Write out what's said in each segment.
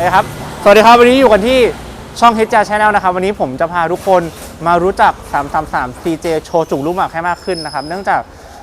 นะครับ สวัสดีครับ วันนี้อยู่กันที่ช่อง h จ c h Channel นะครับ วันนี้ผมจะพาทุกคนมารู้จัก 333 CJ โชจุงลูกหมากให้มากขึ้นนะครับ เนื่องจาก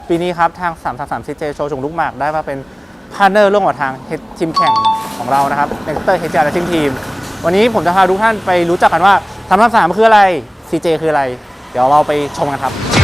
ปีนี้ครับทาง 333 CJ โชจุงลูกหมากได้มาเป็นพาร์เนอร์ร่วมกับทางทีมแข่งของเรานะครับ n e x t e r h จ Racing Team วันนี้ผมจะพาทุกท่านไปรู้จักกันว่า 333 คืออะไร CJ คืออะไร เดี๋ยวเราไปชมกันครับ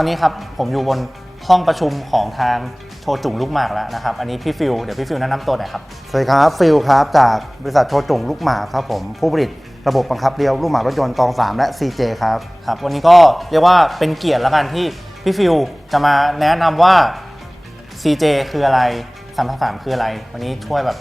อนนี้ครับผมอยู่บนห้องประชุมของทางโชจุงลูกหมากแล้วนะครับ อันนี้พี่ฟิวเดี๋ยวพี่ฟิวแนะนำตัวหน่อยครับ สวัสดีครับฟิลครับจากบริษัทโชจุงลูกหมากครับผมผู้ผลิตระบบบังคับเลี้ยวลูกหมากรถยนต์ตอง 3 และ CJ ครับครับ วันนี้ก็เรียกว่าเป็นเกียรติแล้วกันที่พี่ฟิวจะมาแนะนำว่า CJ คืออะไร333คืออะไร วันนี้ช่วยแบบ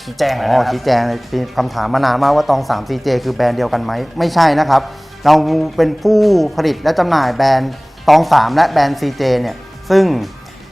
ชี้แจงหน่อยอ๋อนะครับ ชี้แจงเลยมีคำถามมานานมากว่าตอง 3 CJ คือแบรนด์เดียวกันไหมไม่ใช่นะครับ เราเป็นผู้ผลิตและจำหน่ายแบรนด์ ตอง 3 และแบรนด์ CJ เนี่ย ซึ่ง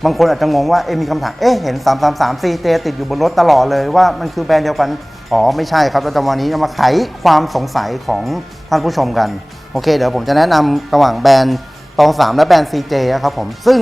บางคนอาจจะงงว่า เอ๊ะมีคำถาม เอ๊ะเห็น 333 CJ ติดอยู่บนรถตลอดเลยว่ามันคือแบรนด์เดียวกัน อ๋อ ไม่ใช่ครับเราจะวันนี้จะมาไขความสงสัยของท่านผู้ชมกัน โอเค เดี๋ยวผมจะแนะนำระหว่างแบรนด์ตอง 3 และแบรนด์ CJ นะครับผม ซึ่ง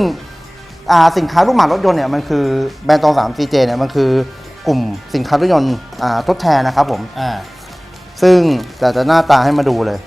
อ่าสินค้าลูกหมากรถยนต์เนี่ยมันคือแบรนด์ตอง 3 CJ เนี่ยมันคือกลุ่มสินค้ารถยนต์อ่าทดแทนนะครับผมอ่าซึ่งจะจะหน้าตาให้มาดูเลย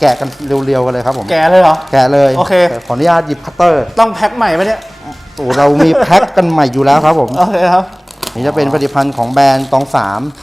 แกะกันเรียวๆกันเลยครับผม แกเลยเหรอ แกะเลยโอเคแต่ขออนุญาตหยิบคัตเตอร์ ต้องแพ็คใหม่ไหมเนี่ยโอ้เรามีแพ็คกันใหม่อยู่แล้วครับผม โอเคครับ นี่จะเป็นผลิตภัณฑ์ของแบรนด์ตอง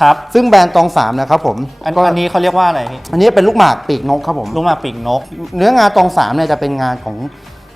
ครับ3ซึ่งแบรนด์ตอง3นะครับผม อันก็อันนี้เขาเรียกว่าอะไรพี่ อันนี้เป็นลูกหมากปีกนกครับผม ลูกหมากปีกนก เนื้องานตอง3เนี่ยจะเป็นงานของ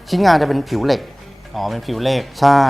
ชิ้นงานจะเป็นผิวเหล็ก อ๋อ เป็นผิวเลขใช่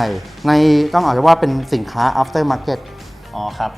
ในต้องอาจจะว่าเป็นสินค้า after market อ๋อครับ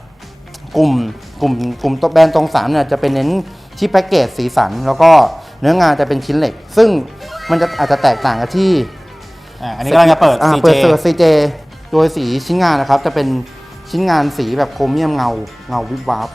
กลุ่มกลุ่มกลุ่มตัวแบรนด์ตรงสามเนี่ยจะเป็นเน้น ที่แพ็กเกจสีสัน แล้วก็เนื้องานจะเป็นชิ้นเหล็ก ซึ่งมันจะอาจจะแตกต่างกับที่อ่าอันนี้กำลังจะเปิด อ่า CJ เปิดเสิร์ฟ CJ โดยสีชิ้นงานนะครับ จะเป็นชิ้นงานสีแบบโครเมียมเงาเงาวิบวับ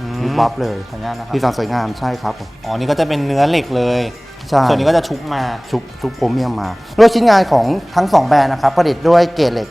อืมวิบวับเลยขออนุญาตนะครับสีสันสวยงามใช่ครับผมอ๋อ นี่ก็จะเป็นเนื้อเหล็กเลย ใช่ ส่วนนี้ก็จะชุบมา ชุบชุบโครเมียมมาโดยชิ้นงานของทั้ง 2 แบรนด์นะครับผลิตด้วยเกรดเหล็ก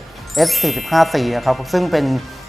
S45C นะครับซึ่งเป็น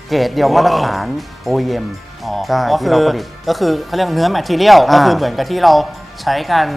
เกรดเดียวมาตรฐาน OEM อ๋อใช่ก็ที่คือเราผลิตก็คือเขาเรียกเนื้อแมทเทียลอ่า ก็คือเหมือนกับที่เราใช้การ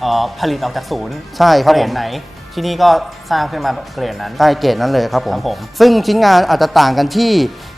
เอ่อผลิตออกจากศูนย์ใช่ครับเกรผดมไหน ที่นี่ก็สร้างขึ้นมาเกรดนั้นใต้เกรดนั้นเลยครับผมครับผม ซึ่งชิ้นงานอาจจะต่างกันที่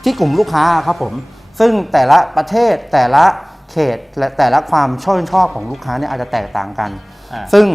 ที่กลุ่มลูกค้าครับผม ซึ่งแต่ละประเทศแต่ละเขตและแต่ละความชอบชอบของลูกค้าเนี่ยอาจจะแตกต่างกัน อ่า ซึ่ง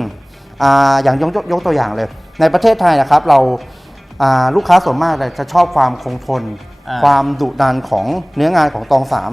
อาอย่างยกยกยกตัวอย่างเลย ในประเทศไทยนะครับเราอ่าลูกค้าส่วนมากจะชอบความคงทนอ่า ความดุดันของเนื้องานของตองสาม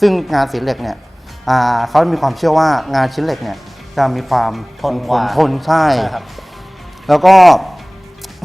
ซึ่งงานสีเหล็กเนี่ยอ่าเขามีความเชื่อว่างานชิ้นเหล็กเนี่ยจะมีความทนกว่าทนใช่ใช่ครับแล้วก็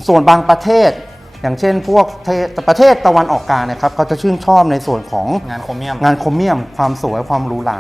ส่วนบางประเทศ อย่างเช่นพวกเทประเทศตะวันออกกลางเนะครับเขาจะชื่นชอบในส่วนของงานโครเมียม งานโครเมียม ความสวยความหรูหรา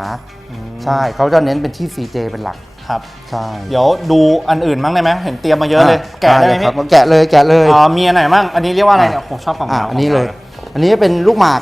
อืมใช่เขาจะเน้นเป็นที่ CJ เป็นหลักครับใช่เดี๋ยวดูอันอื่นบ้างได้ไหมเห็นเตรียมมาเยอะเลย แกะได้ไหมครัพี่บแกะเลยแกะเลยอ๋อมีอันไหนบ้างอันนี้เรียกว่าอะไรอ่าเนี่ยผมชอบของอ่าขาวอันนี้เลยขง อันนี้เป็นลูกหมาก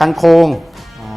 กันโคงอ๋อ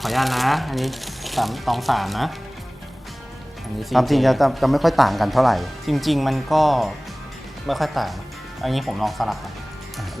ขออนุญาตนะ อันนี้สามตองสามนะ อันนี้ CJ ตามจริงจะจะจะไม่ค่อยต่างกันเท่าไหร่ จริงๆมันก็ไม่ค่อยต่างอันนี้ผมลองสลับกัน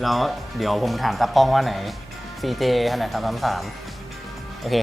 แล้วเดี๋ยวผมถามตากล้องว่าไหน CJ อันไหนสามสามสามโอเค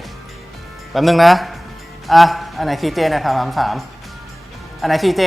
แป๊บนึงนะ อะ อันไหน CJ อันไหนสามสามสามอันไหน CJ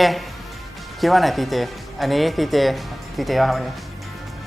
คิดว่าไหน CJ อันนี้ CJ CJ ว่าครับอันนี้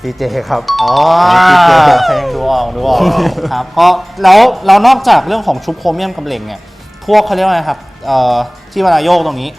CJ ครับ อ๋ออันนี้ CJ เพลงดูออกดูออกครับเพราะแล้วเรานอกจากเรื่องของชุบโครเมียมกับเหล็กเนี่ย พวกเขาเรียกว่าอะไรครับเอ่อที่เวลาโยกตรงนี้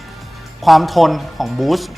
ความทนของบูสต์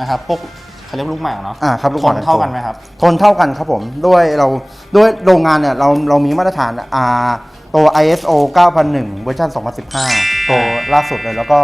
นะครับ พวกเขาเรียกลูกหมากเนาะอ่าครับลูกทหมากนเท่ากันไหมครับ ทนเท่ากันครับผมด้วยเราด้วยโรงงานเนี่ยเราเรามีมาตรฐานอ่าตัว ISO 9001 เวอร์ชัน2015 ตัวล่าสุดเลย แล้วก็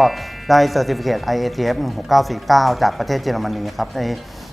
ได้ Certificate IATF 16949 จากประเทศเยอรมนีครับใน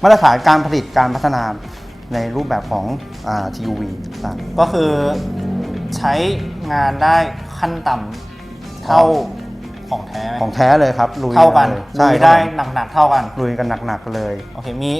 มาตรฐานการผลิตการพัฒนา ในรูปแบบของอ่า TUV ต่างก็คือใช้งานได้ขั้นต่ำเท่าของแท้ไหมของแท้เลยครับลุยเท่ากันลยลุใช่ยครับได้ผมหนักๆเท่ากันลุยกันหนักๆเลยโอเคมี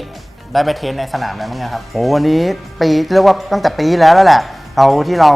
ได้ไปเทสในสนามอะไรบ้างยังครับโอ้วันนี้ปีเรียกว่าตั้งแต่ปีที่แล้วแล้วแหละเราที่เรา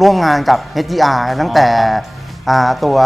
ร่วมงานกับ HGR ตั้งแต่อ่าตัว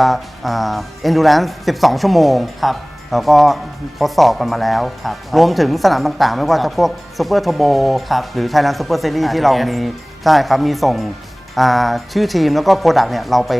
อ่า endurance 12 ชั่วโมงครับ เราก็ทดสอบกันมาแล้ว ครับรวมถึงสนามต่างๆ ไม่ว่าครัจะบพวก Super Turbo ครับหรือ Thailand Super Series อ่าที่เรา TS มีใช่ครับมีส่งอ่าชื่อทีมแล้วก็โปรดักต์เนี่ยเราไป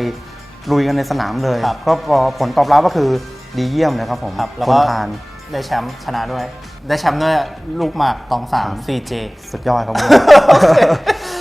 ลุยกันในสนามเลยครับก็พอผลตอบรับก็คือดีเยี่ยมเลยครับผมครับแล้วคก็นทานได้แชมป์ชนะด้วย ได้แชมป์ด้วยลูกหมากตองสาม CJ สุดยอดครับผม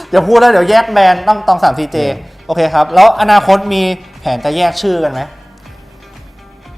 เดี๋ยวพูดแล้วเดี๋ยวแยกแบรนด์ต้องตองสาม CJ อืมโอเคครับ แล้วอนาคตมีแผนจะแยกชื่อกันไหม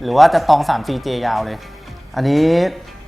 หรือว่าจะตองสาม CJ ยาวเลย อันนี้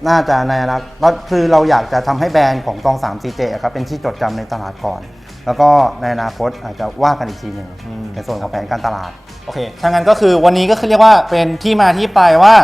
น่าจะในอนาคตก็คือเราอยากจะทำให้แบรนด์ของตอง 3 CJ อะครับเป็นที่จดจำในตลาดก่อน แล้วก็ในอนาคตอาจจะว่ากันอีกทีหนึ่งอืม ในส่วนของแผนการตลาด โอเค ถ้างั้นก็คือวันนี้ก็คือเรียกว่าเป็นที่มาที่ไปว่า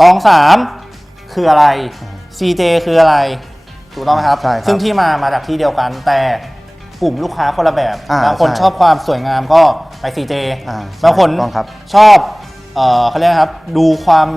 ตองสามคืออะไร CJ คืออะไร ถูกต้องไหมครับ ใช่ครับซึ่งที่มามาจากที่เดียวกันแต่กลุ่มลูกค้าคนละแบบ อ่าบางคนใช่ชอบความสวยงามก็ไป CJ อ่าบางคนถูกต้องครับ ชอบ เอ่อเขาเรียกนะครับดูความ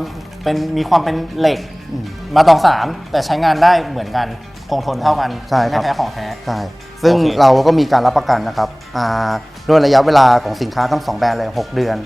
เป็นมีความเป็นเหล็กอืมมาตองสามแต่ใช้งานได้เหมือนกันคงทนเท่ากันใช่ครับ ไม่แพ้ของแท้ ใช่ซึ่งโอเค เราก็มีการรับประกันนะครับอ่าด้วยระยะเวลาของสินค้าทั้ง 2 แบรนด์เลย 6 เดือน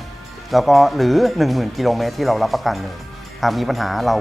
แล้วก็หรือ 10,000 กิโลเมตรที่เรารับประกันเลยหากมีปัญหาเรา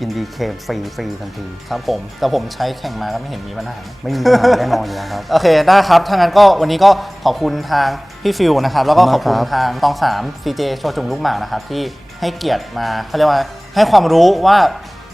ยินดีเคลมฟรีฟรีทันที ครับผม แต่ผมใช้แข่งมาก็ไม่เห็นมีปัญหา ไม่มีปัญหาแน่นอนอยู่แล้วครับ โอเคได้ครับถ้างั้นก็วันนี้ก็ขอบคุณทางพี่ฟิวนะครับ แล้วก็ขขออบบคุคุณณครับทางตองสาม CJ โชจุงลูกหมากนะครับ ที่ให้เกียรติมาเขาเรียกว่าให้ความรู้ว่า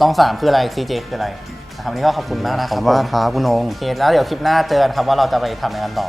ตองสามคืออะไร CJ คืออะไรนะครับวันนี้ก็ขอบคุณมากนะคขรัอบบคุณผมมากครับคุณองโอเคแล้วเดี๋ยวคลิปหน้าเจอกันครับว่าเราจะไปทำอะไรกันต่อ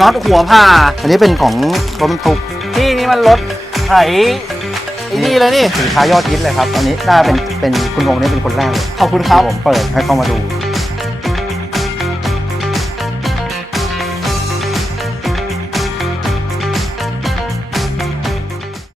น็อตหัวผ่า อันนี้เป็นของรถบรรทุกที่นี่มันรถไถไอ้นี่เลยนี่ สินค้ายอดฮิตเลยครับอันนี้น่าเป็นเป็นคุณองค์นี่เป็นคนแรกเลยขอบคุณครับที่ผมเปิดให้เข้ามาดู